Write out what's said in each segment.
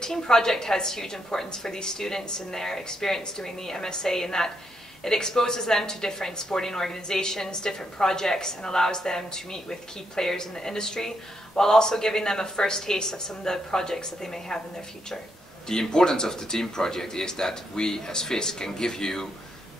team project has huge importance for these students in their experience doing the MSA in that it exposes them to different sporting organizations, different projects, and allows them to meet with key players in the industry, while also giving them a first taste of some of the projects that they may have in their future. The importance of the team project is that we as FIS can give you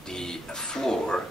the floor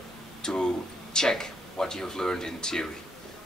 to check what you've learned in theory.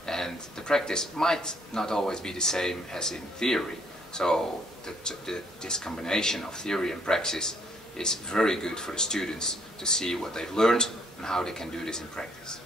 And the practice might not always be the same as in theory. So the, the, this combination of theory and praxis is very good for the students to see what they've learned and how they can do this in practice.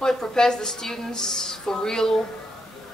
Well, it prepares the students for real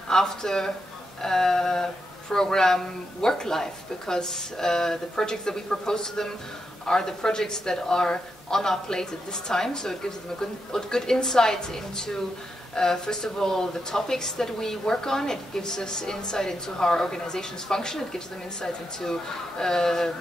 after uh, program work life because uh, the projects that we propose to them are the projects that are on our plate at this time so it gives them a good, a good insight into uh, first of all the topics that we work on it gives us insight into how our organizations function. It gives them insight into um,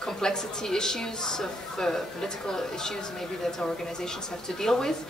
complexity issues of uh, political issues maybe that our organizations have to deal with.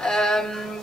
Um,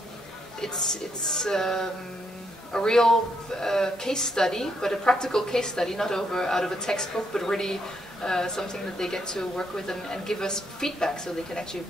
it's it's um, a real uh, case study, but a practical case study, not over out of a textbook, but really uh, something that they get to work with and, and, give us feedback so they can actually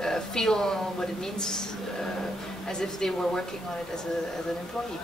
uh, feel what it means uh, as if they were working on it as, a, as an employee.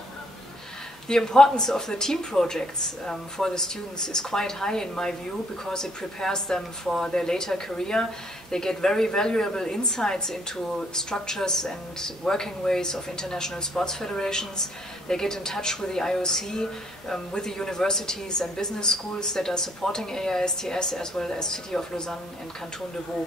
The importance of the team projects um, for the students is quite high in my view because it prepares them for their later career. They get very valuable insights into structures and working ways of international sports federations. They get in touch with the IOC, um, with the universities and business schools that are supporting AISTS as well as City of Lausanne and Canton de Vaud.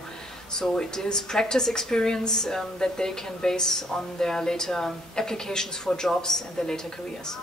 So it is practice experience um, that they can base on their later applications for jobs and their later careers.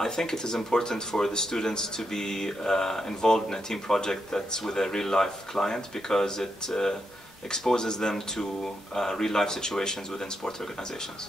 I think it is important for the students to be uh, involved in a team project that's with a real life client because it uh, exposes them to uh, real life situations within sport organizations.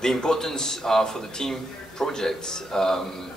The importance uh, for the team projects um,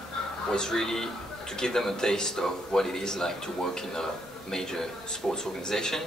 was really to give them a taste of what it is like to work in a major sports organization,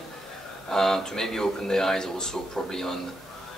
uh, to maybe open their eyes also probably on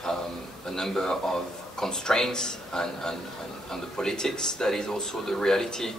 um, a number of constraints and, and, and, and, the politics that is also the reality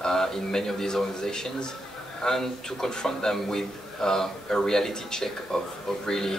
uh, in many of these organizations and to confront them with uh, a reality check of, of really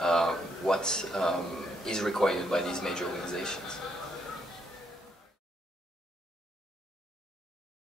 uh, what um, is required by these major organizations.